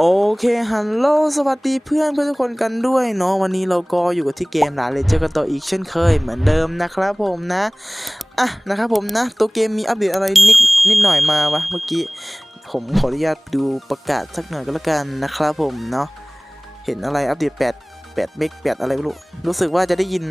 โอเคฮัลโหลสวัสดีเพื่อนเพื่อนทุกคนกันด้วยเนาะวันนี้เราก็อยู่กับที่เกมหลานเลยเจอกันต่ออีกเช่นเคยเหมือนเดิมนะครับผมนะอะนะครับผมนะ ตัวเกมมีอัปเดตอะไรนิดนิดหน่อยมาวะเมื่อกี้ ผมขออนุญาตดูประกาศสักหน่อยก็แล้วกันนะครับผมเนาะเห็นอะไรอัปเดต 8 8เมก8อะไรไม่รู้รู้สึกว่าจะได้ยิน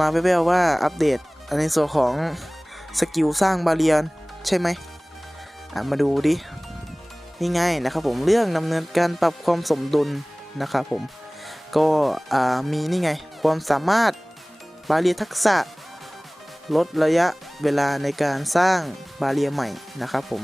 มาแว่วๆว่าอัปเดตในส่วนของสกิลสร้างบาเรียนใช่ไหมอะมาดูดิ นี่ไงนะครับผมเรื่องดำเนินการปรับความสมดุลนะครับผมก็มีนี่ไงความสามารถบาเรียทักษะ ลดระยะเวลาในการสร้างบาเรียใหม่นะครับผม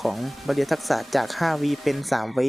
ของบาเรียทักษะจาก 5 วิเป็น 3 วิ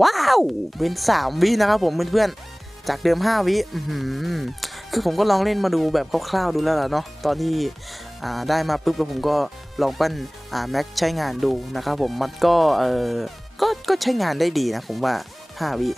ว้าว เป็น 3 วินะครับผมเพื่อนๆจากเดิม 5 วิอื้อหือ คือผมก็ลองเล่นมาดูแบบคร่าวๆดูแล้วล่ะเนาะตอนที่ได้มาปุ๊บแล้วผมก็ลองปั้นแม็กใช้งานดูนะครับผมมันก็เออก็ก็ใช้งานได้ดีนะผมว่า 5 วิ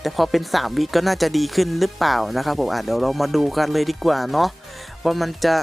แต่พอเป็น 3 วิก็น่าจะดีขึ้นหรือเปล่านะครับผมอะเดี๋ยวเรามาดูกันเลยดีกว่าเนาะว่ามันจะ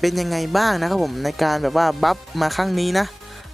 เป็นยังไงบ้างนะครับผมในการแบบว่าบัฟมาครั้งนี้นะ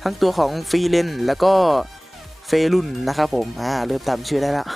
ทั้งตัวของฟรีเลนแล้วก็เฟรุนนะครับผมอ่าเริ่มตามชื่อได้แล้ว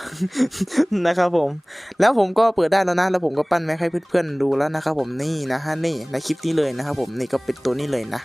นะครับผม แล้วผมก็เปิดได้แล้วนะ แล้วผมก็ปั้นแม็กให้เพื่อนๆดูแล้วนะครับผมนี่นะฮะนี่ในคลิปนี้เลยนะครับผมนี่ก็เป็นตัวนี้เลยนะ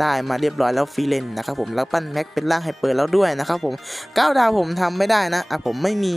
ได้มาเรียบร้อยแล้วฟรีเลนนะครับผมแล้วปั้นแม็กเป็นร่างไฮเปอร์แล้วด้วยนะครับผมก้าดาวผมทำไม่ได้นะอะผมไม่มี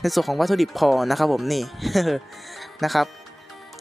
ในส่วนของวัตถุดิบพอนะครับผมนี่นะครับ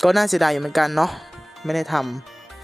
ก็น่าเสียดายอยู่เหมือนกันเนาะไม่ได้ท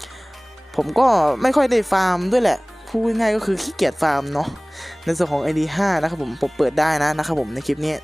ำผมก็ไม่ค่อยได้ฟาร์มด้วยแหละ พูดง่ายก็คือขี้เกียจฟาร์มเนาะในส่วนของ ID 5นะครับผมผมเปิดได้นะนะครับผมในคลิปนี้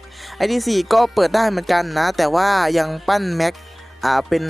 ID 4ก็เปิดได้เหมือนกันนะ แต่ว่ายังปั้นแม็กอ่าเป็น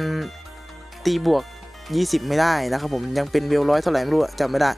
ตีบวก 20 ไม่ได้นะครับผมยังเป็นเวลร้อยเท่าไหร่ไม่รู้จำไม่ได้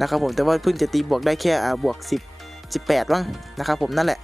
นะครับผมแต่ว่าเพิ่งจะตีบวกได้แค่อ่าบวก 10 18บ้างนะครับผมนั่นแหละ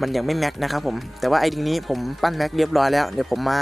มันยังไม่แม็กนะครับผมแต่ว่าไอดีนี้ผมปั้นแม็กเรียบร้อยแล้วเดี๋ยวผมมา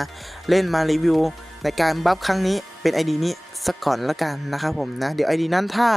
เล่นมารีวิว ในการบัฟครั้งนี้เป็น ID นี้สักก่อนละกันนะครับผมนะ เดี๋ยว ID นั้นถ้า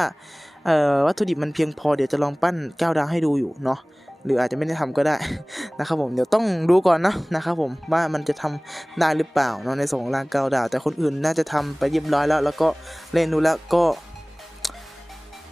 วัตถุดิบมันเพียงพอเดี๋ยวจะลองปั้นก้าวดาวให้ดูอยู่เนาะหรืออาจจะไม่ได้ทำก็ได้นะครับผมเดี๋ยวต้องดูก่อนนะนะครับผมว่ามันจะทำได้หรือเปล่าเนาะในส่วนของร่างก้าวดาว แต่คนอื่นน่าจะทำไปเรียบร้อยแล้ว แล้วก็เล่นดูแล้วก็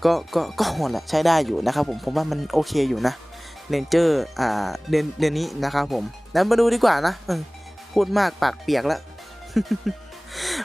ก็ก็ก็โหดแหละใช้ได้อยู่นะครับผมผมว่ามันโอเคอยู่นะเรนเจอร์อ่าเดือนเดือนนี้นะครับผมแล้วมาดูดีกว่านะพูดมากปากเปียกแล้ว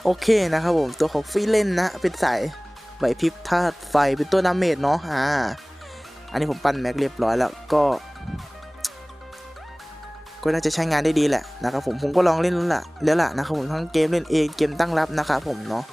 โอเคนะครับผมตัวของฟรีเล่นนะ เป็นสายไหวพริบธาตุไฟเป็นตัวดาเมจเนาะอ่า อันนี้ผมปั้นแม็กเรียบร้อยแล้วก็ ก็น่าจะใช้งานได้ดีแหละนะครับผมผมก็ลองเล่นแล้วล่ะแล้วล่ะนะครับผมทั้งเกมเล่นเองเกมตั้งรับนะครับผมเนาะ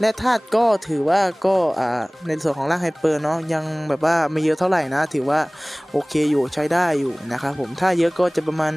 และธาตุก็ถือว่าก็อ่าในส่วนของร่างไฮเปอร์เนาะยังแบบว่าไม่เยอะเท่าไหร่นะ ถือว่าโอเคอยู่ใช้ได้อยู่นะครับผมถ้าเยอะก็จะประมาณ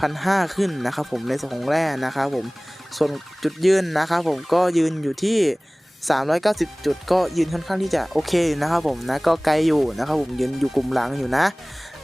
พันห้าขึ้นนะครับผมในส่วนของแร่นะครับผมส่วนจุดยืนนะครับผมก็ยืนอยู่ที่ 390 จุดก็ยืนค่อนข้างที่จะโอเคนะครับผมนะก็ไกลอยู่นะครับผมยืนอยู่กลุ่มหลังอยู่นะ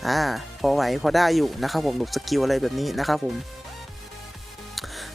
อ่าพอไหวพอได้อยู่นะครับผมหลบสกิลอะไรแบบนี้นะครับผม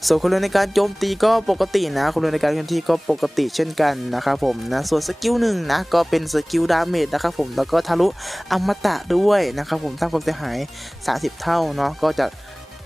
ส่วนคนเรียนในการโจมตีก็ปกตินะคนเรียนในการเคลื่อนที่ก็ปกติเช่นกันนะครับผมนะส่วนสกิลหนึ่งนะก็เป็นสกิลดาเมจนะครับผมแล้วก็ทะลุอมตะด้วยนะครับผมสร้างความเสียหาย 30 เท่าเนาะก็จะ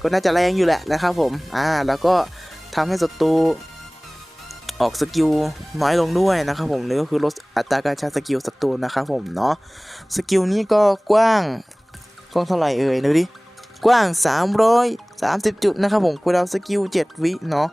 ก็น่าจะแรงอยู่แหละนะครับผม อ่า แล้วก็ทำให้ศัตรูออกสกิลน้อยลงด้วยนะครับผมหรือก็คือลดอัตราการใช้สกิลศัตรูนะครับผมเนาะ สกิลนี้ก็กว้างกว้างเท่าไหร่เอ่ยดูดิ กว้าง 330 จุดนะครับผมคูลดาวสกิล 7 วิเนาะ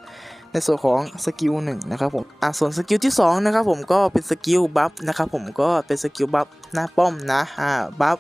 ในส่วนของสกิล1นะครับผม อะส่วนสกิลที่2นะครับผมก็เป็นสกิลบัฟนะครับผมก็เป็นสกิลบัฟหน้าป้อมนะ อ่าบัฟ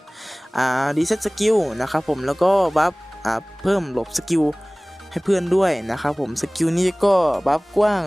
อ่ารีเซ็ตสกิลนะครับผมแล้วก็บัฟ เพิ่มหลบสกิลให้เพื่อนด้วยนะครับผมสกิลนี้ก็บัฟกว้าง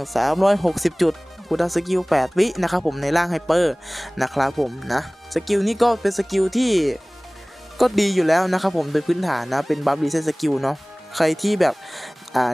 360 จุดคูดาสกิล 8 วินะครับผมในร่างไฮเปอร์นะครับผมนะสกิลนี้ก็เป็นสกิลที่ก็ดีอยู่แล้วนะครับผมโดยพื้นฐานนะเป็นบัฟรีเซ็ตสกิลเนาะใครที่แบบ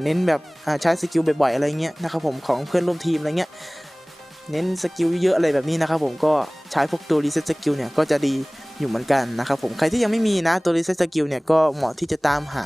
เน้นแบบใช้สกิลบ่อยๆอะไรเงี้ยนะครับผมของเพื่อนร่วมทีมอะไรเงี้ย เน้นสกิลเยอะอะไรแบบนี้นะครับผมก็ใช้พวกตัวรีเซ็ตสกิลเนี่ยก็จะดีอยู่เหมือนกันนะครับผมใครที่ยังไม่มีนะตัวรีเซ็ตสกิลเนี่ยก็เหมาะที่จะตามหา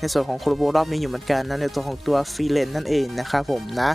ในส่วนของโคโลโบรอบนี้อยู่เหมือนกันนะในตัวของตัวฟรีเลนนั่นเองนะครับผมนะ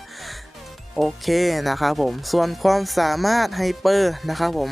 โอเคนะครับผมส่วนความสามารถไฮเปอร์นะครับผม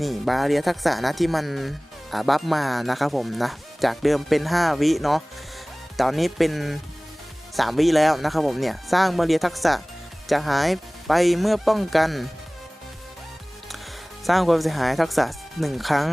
นี่บาเรียทักษะนะที่มันอาบัฟมานะครับผมนะจากเดิมเป็น 5 วิเนาะตอนนี้เป็น 3 วิแล้วนะครับผมเนี่ยสร้างบาเรียทักษะจะหาย ไปเมื่อป้องกัน สร้างความเสียหายทักษะหนึ่งครั้ง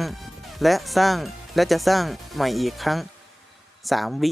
และสร้างและจะสร้างใหม่อีกครั้งสามวิ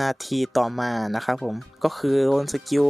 นาทีต่อมานะครับผม ก็คือโดนสกิล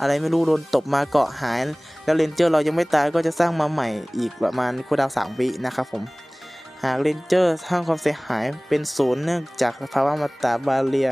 อะไรไม่รู้โดนตบมาเกาะหาย แล้วเรนเจอร์เรายังไม่ตายก็จะสร้างมาใหม่อีกประมาณคูดาวสามวินะครับผมหากเรนเจอร์สร้างความเสียหายเป็นศูนย์เนื่องจากสภาวะมาตาบาเรีย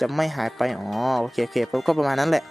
จะไม่หายไป อ๋อ โอเคโอเคก็ประมาณนั้นแหละ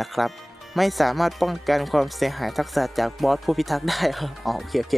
นะครับ ไม่สามารถป้องกันความเสียหายทักษะจากบอสผู้พิทักษ์ได้อ๋อโอเคโอเค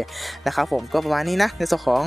นะครับผมก็ประมาณนี้นะในส่วนของ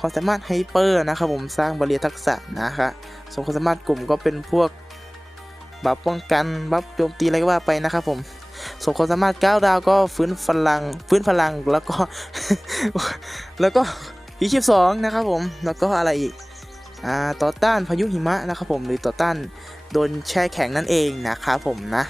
ความสามารถไฮเปอร์นะครับผมสร้างบาเรียทักษะนะครับส่วนความสามารถกลุ่มก็เป็นพวกบัฟป้องกันบัฟโจมตีอะไรก็ว่าไปนะครับผมส่วนความสามารถ9ดาวก็ฟื้นพลังฟื้นพลังแล้วก็แล้วก็พีชิบสองนะครับผมแล้วก็อะไรอีกอ่าต่อต้านพายุหิมะนะครับผมหรือต่อต้าน โดนแช่แข็งนั่นเองนะครับผมนะ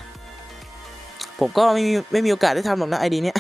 ผมก็ไม่มีไม่มีโอกาสได้ทำหรอกนะไอดีเนี้ย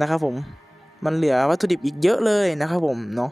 นะครับผมมันเหลือวัตถุดิบอีกเยอะเลยนะครับผมเนาะ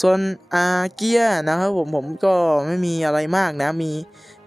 ส่วนอาเกียร์นะครับผมผมก็ไม่มีอะไรมากนะ มี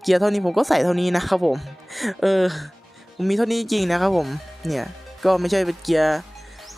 เกียร์เท่านี้ผมก็ใส่เท่านี้นะครับผม เออผมมีเท่านี้จริงนะครับผมเนี่ยก็ไม่ใช่เป็นเกียร์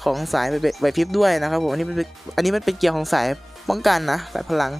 ของสายไหวพริบด้วยนะครับผมอันนี้เป็นอันนี้มันเป็นเกียร์ของสายป้องกันนะสายพลัง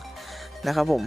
นะครับผม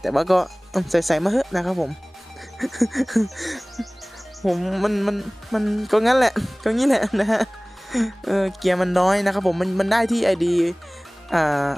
แต่ว่าก็อืมใส่มาเถอะนะครับผม ผมมันมันมันก็งั้นแหละ ก็งี้แหละนะฮะเออเกียร์มันน้อยนะครับผมมันมันได้ที่ไอดีอ่า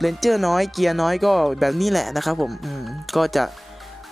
เรนเจอร์น้อยเกียร์น้อยก็แบบนี้แหละนะครับผมอืมก็จะ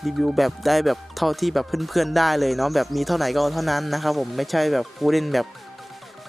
รีวิวแบบได้แบบเท่าที่แบบเพื่อนๆได้เลยเนาะแบบมีเท่าไหร่ก็เอาเท่านั้นนะครับผมไม่ใช่แบบผู้เล่นแบบ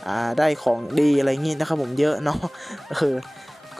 อ่าได้ของดีอะไรงี้นะครับผมเยอะเนาะเออ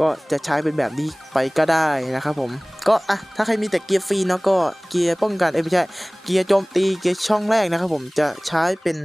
ก็จะใช้เป็นแบบนี้ไปก็ได้นะครับผม ก็อะถ้าใครมีแต่เกียร์ฟรีเนาะก็เกียร์ป้องกันเอ้ไม่ใช่เกียร์โจมตีเกียร์ช่องแรกนะครับผมจะใช้เป็น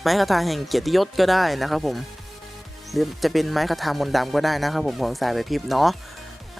ไม้คาถาแห่งเกียรติยศก็ได้นะครับผมหรือจะเป็นไม้คาถามนต์ดำก็ได้นะครับผมของสายไปพริบเนาะ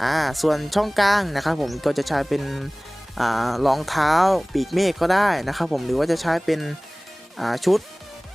อ่าส่วนช่องกลางนะครับผมก็จะใช้เป็นอ่ารองเท้าปีกเมฆก็ได้นะครับผมหรือว่าจะใช้เป็นอ่าชุด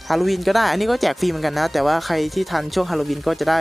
ฮาโลวีนก็ได้ อันนี้ก็แจกฟรีเหมือนกันนะ แต่ว่าใครที่ทันช่วงฮาโลวีนก็จะได้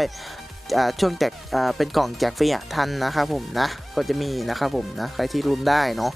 ช่วงแจกเป็นกล่องแจกฟรีอะทันนะครับผมนะก็จะมีนะครับผมนะใครที่รุนได้เนาะ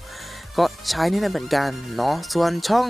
ก็ใช้นี่ได้เหมือนกันเนาะส่วนช่อง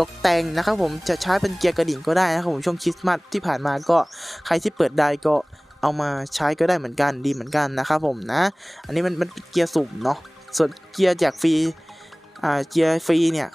ตกแต่งนะครับผมจะใช้เป็นเกียร์กระดิ่งก็ได้นะครับผมช่วงคริสต์มาสที่ผ่านมาก็ใครที่เปิดได้ก็เอามาใช้ก็ได้เหมือนกันดีเหมือนกันนะครับผมนะ อันนี้มันมันเป็นเกียร์สุ่มเนาะส่วนเกียร์แจกฟรีอ่าเกียร์ฟรีเนี่ย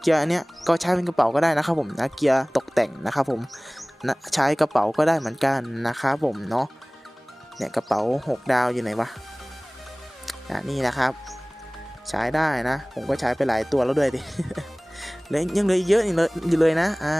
เกียร์อันเนี้ยก็ใช้เป็นกระเป๋าก็ได้นะครับผมนะเกียร์ตกแต่งนะครับผม นะใช้กระเป๋าก็ได้เหมือนกันนะครับผมเนาะเนี่ยกระเป๋า 6 ดาวอยู่ไหนวะอะนี่นะครับ ใช้ได้นะ ผมก็ใช้ไปหลายตัวแล้วด้วยดิเหลยยังเหลือเยอะอยู่เลยนะอ่า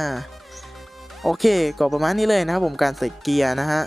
โอเคก็ประมาณนี้เลยนะครับผมการใส่เกียร์นะฮะ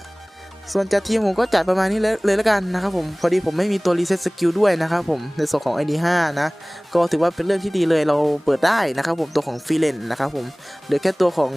ส่วนจัดทีมผมก็จัดประมาณนี้เลยเลยแล้วกันนะครับผมพอดีผมไม่มีตัวรีเซ็ตสกิลด้วยนะครับผมในส่วนของ ID5 นะก็ถือว่าเป็นเรื่องที่ดีเลยเราเปิดได้นะครับผมตัวของฟรีเลนนะครับผมเหลือแค่ตัวของ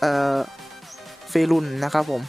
เอ่อ เฟรุนนะครับผม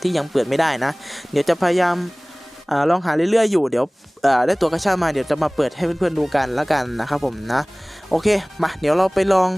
ที่ยังเปิดไม่ได้นะ เดี๋ยวจะพยายามอลองหาเรื่อยๆอยู่เดี๋ยวได้ตัวกระชามาเดี๋ยวจะมาเปิดให้เพื่อนๆดูกันแล้วกันนะครับผมนะ โอเคมาเดี๋ยวเราไปลอง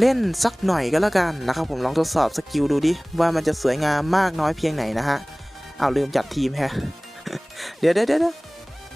เล่นสักหน่อยก็แล้วกันนะครับผมลองทดสอบสกิลดูดิว่ามันจะสวยงามมากน้อยเพียงไหนนะฮะเอาลืมจัดทีมแฮะเดี๋ยวเดี๋ยวเดี๋ยว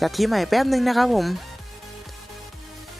จัดทีมใหม่แป๊บนึงนะครับผม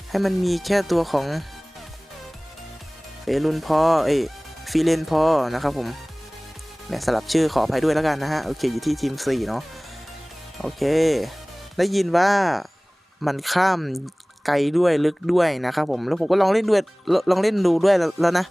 ให้มันมีแค่ตัวของเฟรุนพอเอ้ ยฟีเลนพอนะครับผมแหมสลับชื่อขออภัยด้วยแล้วกันนะฮะ โอเค อยู่ที่ทีม 4 เนาะโอเค ได้ยินว่ามันข้ามไกลด้วยลึกด้วยนะครับผมแล้วผมก็ลองเล่นด้วยลองเล่นดูด้วยแล้วนะ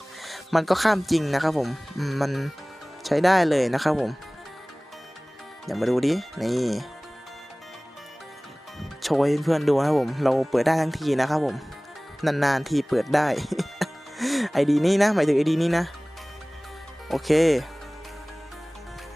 มันก็ข้ามจริงนะครับผมมันใช้ได้เลยนะครับผมเดี๋ยวมาดูดินี่โชว์ให้เพื่อนๆดูนะครับผม เราเปิดได้ทั้งทีนะครับผม นานๆทีเปิดได้ไอดีนี้นะหมายถึงไอดีนี้นะ โอเค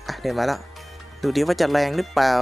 อะเดี๋ยวมาแล้วดูดิว่าจะแรงหรือเปล่า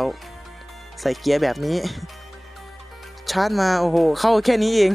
ใส่เกียร์แบบนี้ ชาร์จมา โอ้โห เข้าแค่นี้เอง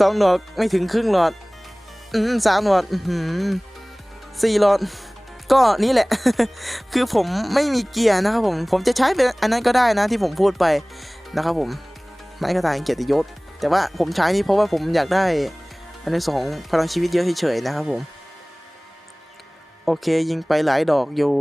สองหลอดไม่ถึงครึ่งหลอดอืมสามหลอดอือหือสี่หลอด ก็นี่แหละ คือผมไม่มีเกียร์นะครับผม ผมจะใช้เป็นอันนั้นก็ได้นะที่ผมพูดไปนะครับผมไม้กระต่ายเกียรติยศ แต่ว่าผมใช้นี่เพราะว่าผมอยากได้ อันในสองพลังชีวิตเยอะเฉยๆนะครับผม โอเคยิงไปหลายดอกอยู่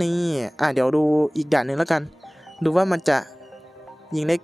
นี่อะเดี๋ยวดูอีกด่านหนึ่งแล้วกัน ดูว่ามันจะยิงได้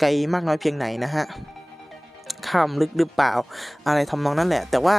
ไกลมากน้อยเพียงไหนนะฮะข้ามลึกหรือเปล่า อะไรทำนองนั้นแหละ แต่ว่า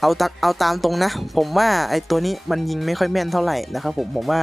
เอาตักเอาตามตรงนะ ผมว่าไอตัวนี้มันยิงไม่ค่อยแม่นเท่าไหร่นะครับผมผมว่า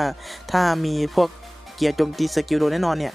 ถ้ามีพวกเกียร์โจมตีสกิลโดนแน่นอนเนี่ย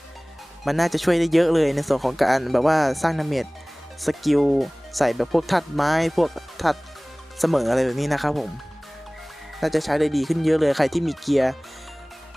มันน่าจะช่วยได้เยอะเลยในส่วนของการแบบว่าสร้างดาเมจสกิลใส่แบบพวกทัดไม้พวกทัดเสมออะไรแบบนี้นะครับผม น่าจะใช้ได้ดีขึ้นเยอะเลยใครที่มีเกียร์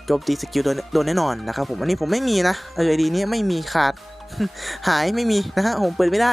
โจมตีสกิลโดนแน่นอนนะครับผมอันนี้ผมไม่มีนะเออดีนี้ไม่มีขาดหายไม่มีนะฮะผมเปิดไม่ได้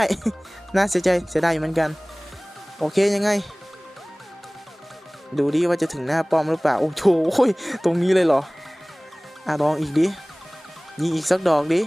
น่าเสียใจเสียดายเหมือนกัน โอเคยังไง ดูดิว่าจะถึงหน้าป้อมหรือเปล่าโอ้โหตรงนี้เลยเหรออะลองอีกดิยิงอีกสักดอกดิ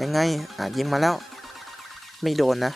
ยังไงอะยิงมาแล้ว ไม่โดนนะ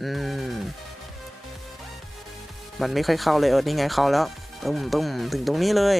อืม มันไม่ค่อยเข้าเลยเออนี่ไงเข้าแล้วตุ้มตุ้มถึงตรงนี้เลย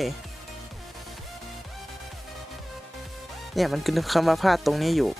เนี่ยมันคือคำว่าพลาดตรงนี้อยู่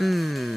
อืม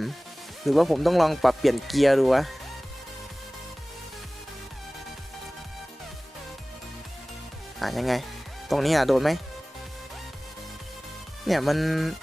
หรือว่าผมต้องลองปรับเปลี่ยนเกียร์ดูวะอะยังไง ตรงนี้อะโดนไหมเนี่ยมัน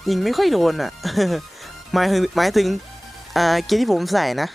ยิงไม่ค่อยโดนอะหมายถึงหมายถึง อ่าเกียร์ที่ผมใส่นะ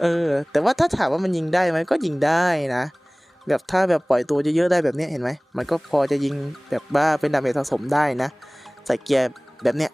เออ แต่ว่าถ้าถามว่ามันยิงได้ไหมก็ยิงได้นะ แบบถ้าแบบปล่อยตัวเยอะๆได้แบบนี้เห็นไหม มันก็พอจะยิงแบบบ้าเป็นดาเมจสะสมได้นะ ใส่เกียร์แบบเนี้ย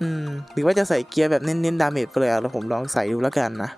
อืม หรือว่าจะใส่เกียร์แบบเน้นๆดาเมจไปเลยอะแล้วผมลองใส่ดูแล้วกันนะ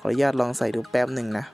ขออนุญาตลองใส่ดูแป๊บหนึ่งนะ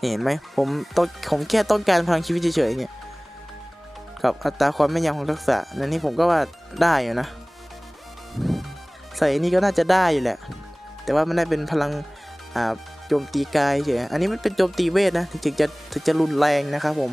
เห็นไหมผมต้องผมแค่ต้องการพลังชีวิตเฉยๆเนี่ย กับอัตราความแม่นยำของทักษะนั่นนี่ผมก็ว่าได้อยู่นะ ใส่นี่ก็น่าจะได้อยู่แหละ แต่ว่ามันได้เป็นพลังอ่าโจมตีกายเฉยอันนี้มันเป็นโจมตีเวทนะถึงจะถึงจะรุนแรงนะครับผม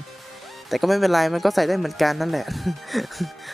แต่ก็ไม่เป็นไรมันก็ใส่ได้เหมือนกันนั่นแหละ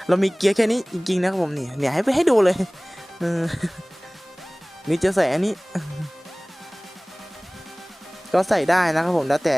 เรามีเกียร์แค่นี้จริงๆนะครับผมนี่เนี่ยให้ไปให้ดูเลยอนี่จะใส่อันนี้ ก็ใส่ได้นะครับผมแล้วแต่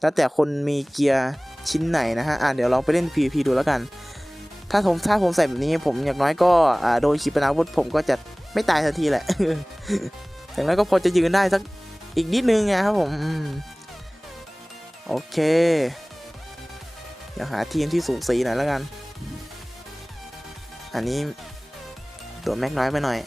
แล้วแต่คนมีเกียร์ชิ้นไหนนะฮะอะเดี๋ยวลองไปเล่น PVP ดูแล้วกัน ถ้าผมถ้าผมใส่แบบนี้ผมอย่างน้อยก็โดนขีปนาวุธผมก็จะไม่ตายทันทีแหละ อย่างน้อยก็พอจะยืนได้สักอีกนิดนึงไงครับผม โอเคเดี๋ยวหาทีมที่สูสีหน่อยแล้วกัน อันนี้ตัวแม็กน้อยไปหน่อย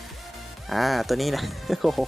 อ่า ตัวนี้นะโอ้โห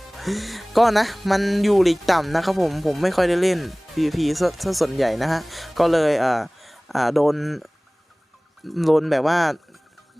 ก็นะ มันอยู่หลีกต่ำนะครับผม ผมไม่ค่อยได้เล่น PVP ซะส่วนใหญ่นะฮะ ก็เลยอ่าอ่าโดน โดนแบบว่า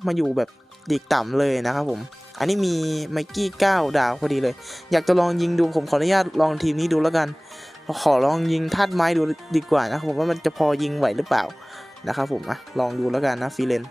มาอยู่แบบหลีกต่ำเลยนะครับผม อันนี้มีไมกี้9ดาวพอดีเลย อยากจะลองยิงดูผมขออนุญาตลองทีมนี้ดูแล้วกัน ขอลองยิงธาตุไม้ดูดีกว่านะครับผมว่ามันจะพอยิงไหวหรือเปล่านะครับผมอะลองดูแล้วกันนะฟีเลน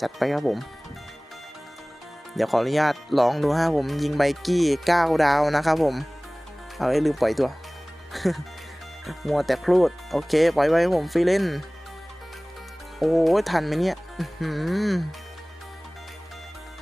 จัดไปครับผม เดี๋ยวขออนุญาตลองดูฮะผมยิงไบกี้9ดาวนะครับผม เอาไอ้ลืมปล่อยตัว มัวแต่พูดโอเค ปล่อยไว้ผมฟีเลน โอ้ยทันไหมเนี่ย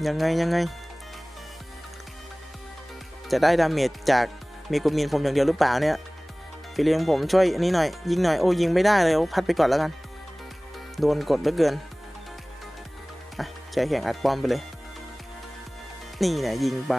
ยังไงยังไง จะได้ดาเมจจากเมโกมินผมอย่างเดียวหรือเปล่าเนี่ยฟรีเลนผมช่วยอันนี้หน่อย ยิงหน่อยโอ้ยิงไม่ได้เลยโอ้พัดไปก่อนแล้วกัน โดนกดเหลือเกินอะใช้แข่งอัดป้อมไปเลย นี่นะยิงไป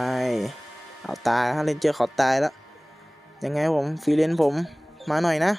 เอาตายฮะเลนเจอร์เขาตายแล้ว ยังไงผมฟรีเลนผมมาหน่อยนะ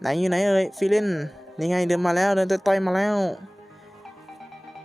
ไหนอยู่ไหนเอ่ยฟรีเลน นี่ไงเดินมาแล้วเดินต่อยมาแล้ว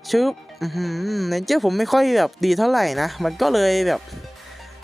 ชึบอื้อหือเนเจอร์ผมไม่ค่อยแบบดีเท่าไหร่นะ มันก็เลยแบบ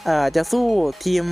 เอ่อจะสู้ทีม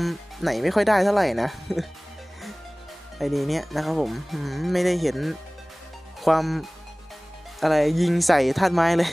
ไหนไม่ค่อยได้เท่าไหร่นะไอดีเนี้ยนะครับผมไม่ได้เห็นความอะไรยิงใส่ธาตุไม้เลย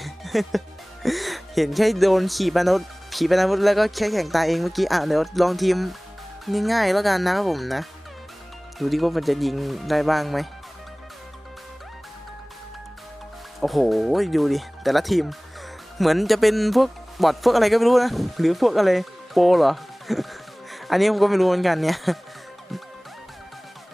เห็นแค่โดนขี่ปานุษขี่ปานุษแล้วก็แค่แข่งตายเองเมื่อกี้อะเดี๋ยวลองทีมง่ายๆแล้วกันนะครับผมนะ ดูดิว่ามันจะยิงได้บ้างไหม อ้โหดูดิแต่ละทีม เหมือนจะเป็นพวกบอทพวกอะไรก็ไม่รู้นะหรือพวกอะไรโปรเหรอ อันนี้ผมก็ไม่รู้เหมือนกันเนี่ย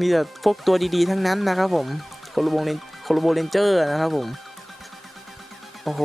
มีแต่พวกตัวดีๆทั้งนั้นนะครับผมโคโลโบเลนโคโลโบเลนเจอร์นะครับผม โอ้โห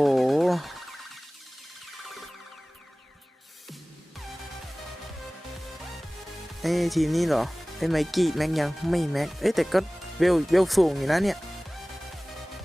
เอ้ทีมนี้เหรอได้ไมกี้แม็กยังไม่แม็กเอ้แต่ก็เวลเวลสูงอยู่นะเนี่ย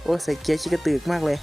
โอ้ใส่เกียร์ชิกระตือกมากเลย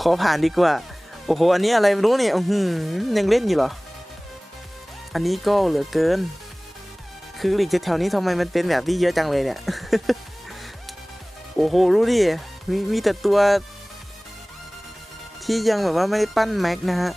ขอผ่านดีกว่า โอ้โห อันนี้อะไรไม่รู้เนี่ยอือยังเล่นอยู่เหรอ อันนี้ก็เหลือเกิน คือหลีกแถวๆนี้ทำไมมันเป็นแบบนี้เยอะจังเลยเนี่ย โอ้โห รู้ดิ มีมีแต่ตัว ที่ยังแบบว่าไม่ได้ปั้นแม็กนะฮะ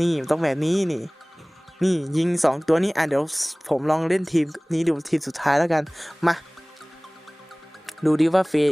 นี่ต้องแบบนี้นี่นี่ยิงสองตัวนี้อะเดี๋ยวผมลองเล่นทีมนี้ดูทีมสุดท้ายแล้วกัน มา ดูดิว่าฟรี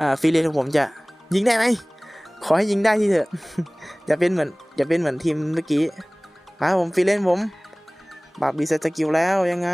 อ่าฟรีเลนของผมจะยิงได้ไหมขอให้ยิงได้ที่เถอะอย่าเป็นเหมือนอย่าเป็นเหมือนทีมเมื่อกี้มาผมฟรีเลนผมปรับดีเซตสกิลแล้วยังไง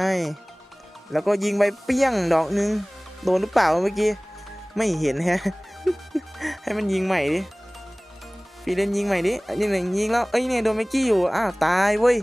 แล้วก็ยิงไปเปี้ยงดอกหนึงโดนหรือเปล่าเมื่อกี้ไม่เห็นแฮะให้มันยิงใหม่ดิฟีเลนยิงใหม่ดิยิงหนึ่งยิงแล้วเอ้ยเนี่ยโดนไมกี้อยู่อ้าวตายเว้ย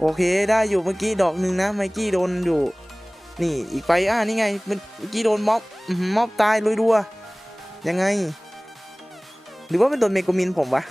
โอเคได้อยู่เมื่อกี้ดอกหนึ่งนะไมกี้โดนอยู่ นี่อีกไปอ่านี่ไงเมื่อกี้โดนม็อบม็อบตายเลยดัวยังไง หรือว่ามันโดนเมโกมินผมวะ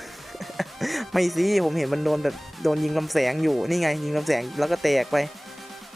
ไม่สิผมเห็นมันโดนแบบโดนยิงลำแสงอยู่นี่ไง ยิงลำแสงแล้วก็แตกไป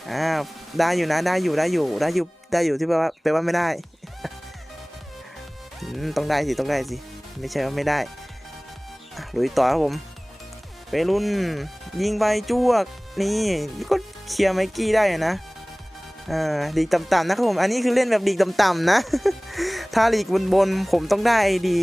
อ่าได้อยู่นะได้อยู่ได้อยู่ได้อยู่ได้อยู่ที่แปลว่าแปลว่าไม่ได้ต้องได้สิต้องได้สิไม่ใช่ว่าไม่ได้ลุยต่อครับผมไปรุ่นยิงไปจ้วกนี่ก็เคลียร์ไมกี้ได้อะนะ อ่าลีกต่ำๆนะครับผม อันนี้คือเล่นแบบลีกต่ำๆนะ ถ้าลีกบนๆผมต้องได้ไอดี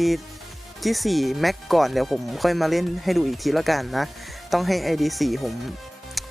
ที่ 4 แม็กก่อนเดี๋ยวผมค่อยมาเล่นให้ดูอีกทีแล้วกันนะ ต้องให้ ID 4 ผม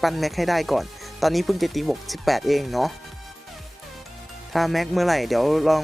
ปั้นแม็กให้ได้ก่อน ตอนนี้เพิ่งจะตีบวก18 เองเนาะ ถ้าแม็กเมื่อไหร่เดี๋ยวลอง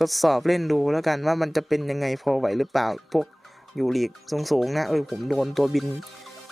ทดสอบเล่นดูแล้วกันว่ามันจะเป็นยังไงพอไหวหรือเปล่า พวกอยู่ลีกสูงๆนะ เออผมโดนตัวบิน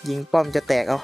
ยิงป้อมจะแตกเอา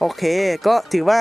โอเค ก็ถือว่า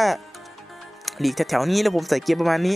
หลีกแถวๆนี้แล้วผมใส่เกียร์ประมาณนี้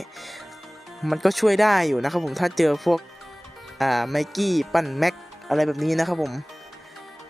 มันก็ช่วยได้อยู่นะครับผมถ้าเจอพวกอ่าไมกี้ปั้นแม็กอะไรแบบนี้นะครับผม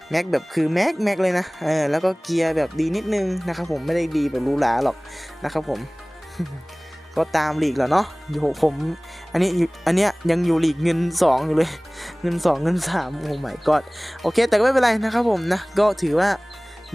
แม็กแบบคือแม็กแม็กเลยนะเออแล้วก็เกียร์แบบดีนิดนึงนะครับผมไม่ได้ดีแบบรูหราหรอกนะครับผม ก็ตามหลีกแล้วเนาะอยู่ผม อันนี้อันเนี้ยยังอยู่หลีกเงินสองอยู่เลย เงินสองเงินสามโอ้ my god โอเค แต่ก็ไม่เป็นไรนะครับผมนะ ก็ถือว่า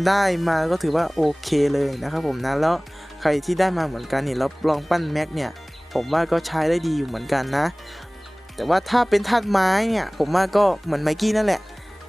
ได้มาก็ถือว่าโอเคเลยนะครับผมนะแล้ว ใครที่ได้มาเหมือนกันเนี่แล้วลองปั้นแม็กเนี่ยผมว่าก็ใช้ได้ดีอยู่เหมือนกันนะ แต่ว่าถ้าเป็นธาตุไม้เนี่ยผมว่าก็เหมือนไมกี้นั่นแหละ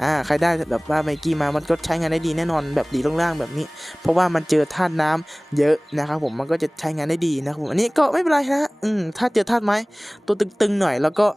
อ่าใครได้แบบว่าไมกี้มามันก็ใช้งานได้ดีแน่นอนแบบดีล่างๆแบบนี้ เพราะว่ามันเจอธาตุน้ำเยอะนะครับผมมันก็จะใช้งานได้ดีนะครับผมอันนี้ก็ไม่เป็นไรนะอืมถ้าเจอธาตุไม้ตัวตึงๆหน่อย แล้วก็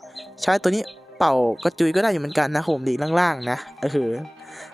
ใช้ตัวนี้เป่ากระจุยก็ได้อยู่เหมือนกันนะครับผมดีล่างๆนะเออ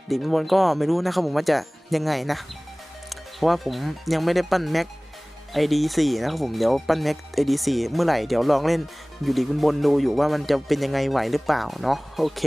ดีบนก็ไม่รู้นะครับผมว่าจะยังไงนะ ราะว่าผมยังไม่ได้ปั้นแม็ก ID 4นะครับผมเดี๋ยวปั้นแม็ก ID 4เมื่อไหร่เดี๋ยวลองเล่นอยู่ดีบนๆดูอยู่ว่ามันจะเป็นยังไงไหวหรือเปล่าเนาะโอเค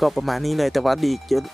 ก็ประมาณนี้เลยแต่ว่าดี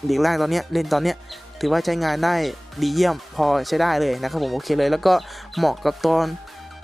ดีกล่างตอนเนี้ยเล่นตอนเนี้ยถือว่าใช้งานได้ดีเยี่ยมพอใช้ได้เลยนะครับผมโอเคเลย แล้วก็เหมาะกับตอน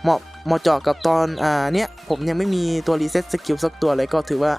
เหมาะ เหมาะเจาะกับตอนอ่าเนี้ยผมยังไม่มีตัวรีเซ็ตสกิลสักตัวเลยก็ถือว่า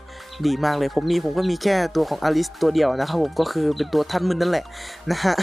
ดีมากเลย ผมมีผมก็มีแค่ตัวของอลิสตัวเดียวนะครับผมก็คือเป็นตัวท่านมืดนั่นแหละนะฮะ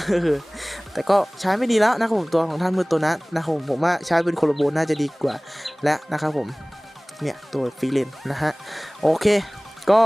แต่ก็ใช้ไม่ดีแล้วนะครับผมตัวของท่านมืดตัวนั้นนะครับผมผมว่าใช้เป็นโคโลโบน่าจะดีกว่า และนะครับผมเนี่ยตัวฟรีเลนนะฮะโอเค ก็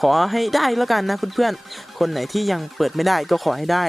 ขอให้ได้แล้วกันนะเพื่อนๆ คนไหนที่ยังเปิดไม่ได้ก็ขอให้ได้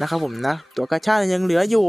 นะครับผมนะ ตัวกาชายังเหลืออยู่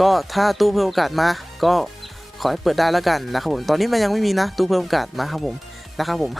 ก็ถ้าตู้เพิ่มโอกาสมาก็ ขอให้เปิดได้แล้วกันนะครับผมตอนนี้มันยังไม่มีนะตู้เพิ่มโอกาสมาครับผมนะครับผม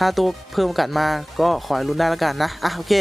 ถ้าตัวเพิ่มโอกาสมาก็ขอให้ลุ้นได้แล้วกันนะ อะโอเค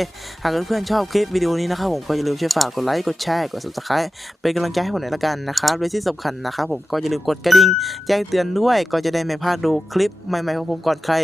หากเพื่อนๆชอบคลิปวิดีโอนี้นะครับผมก็อย่าลืมช่วยฝากกดไลค์ กดแชร์ กด subscribe เป็นกำลังใจให้ผมหน่อยละกันนะครับและที่สำคัญนะครับผมก็อย่าลืมกดกระดิ่งแจ้งเตือนด้วยก็จะได้ไม่พลาดดูคลิปใหม่ๆของผมก่อนใคร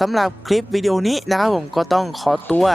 สำหรับคลิปวิดีโอนี้นะครับผมก็ต้องขอตัว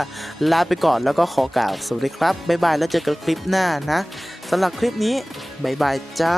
ลาไปก่อนแล้วก็ขอกล่าวสวัสดีครับบ๊ายบายแล้วเจอกันคลิปหน้านะสำหรับคลิปนี้บ๊ายบายจ้า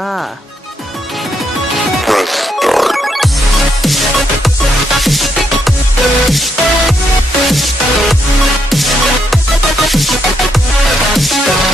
Stop.